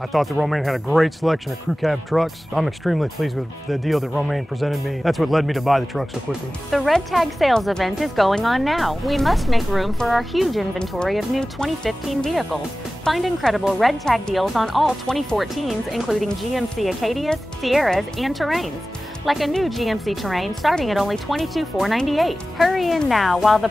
I thought that Romain had a great selection of crew cab trucks. I'm extremely pleased with the deal that Romain presented me. That's what led me to buy the truck so quickly. The Red Tag sales event is going on now. We must make room for our huge inventory of new 2015 vehicles. Find incredible Red Tag deals on all 2014s, including GMC Acadias, Sierras, and Terrains like a new GMC Terrain starting at only $22,498. Hurry in now while the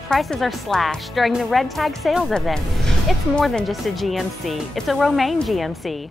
prices are slashed during the Red Tag sales event. It's more than just a GMC, it's a Romain GMC.